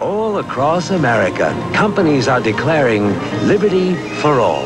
All across America, companies are declaring liberty for all.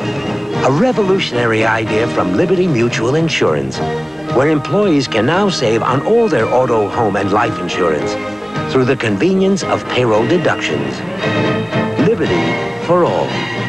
A revolutionary idea from Liberty Mutual Insurance, where employees can now save on all their auto, home, and life insurance through the convenience of payroll deductions. Liberty for all.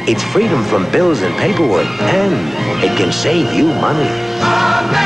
It's freedom from bills and paperwork, and it can save you money.